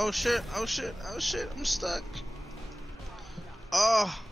Oh shit, oh shit, oh shit, I'm stuck. Oh.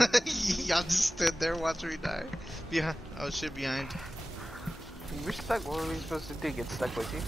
Y'all just stood there watching me die. Behind, oh shit, behind. We're stuck. What are we supposed to do? Get stuck with you?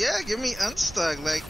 Yeah, give me unstuck. Like,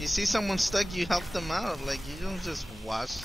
you see someone stuck, you help them out. Like, you don't just watch.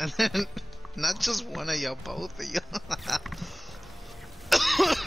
And then, not just one of y'all, both of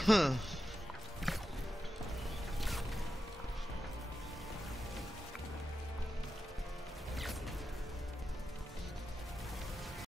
y'all.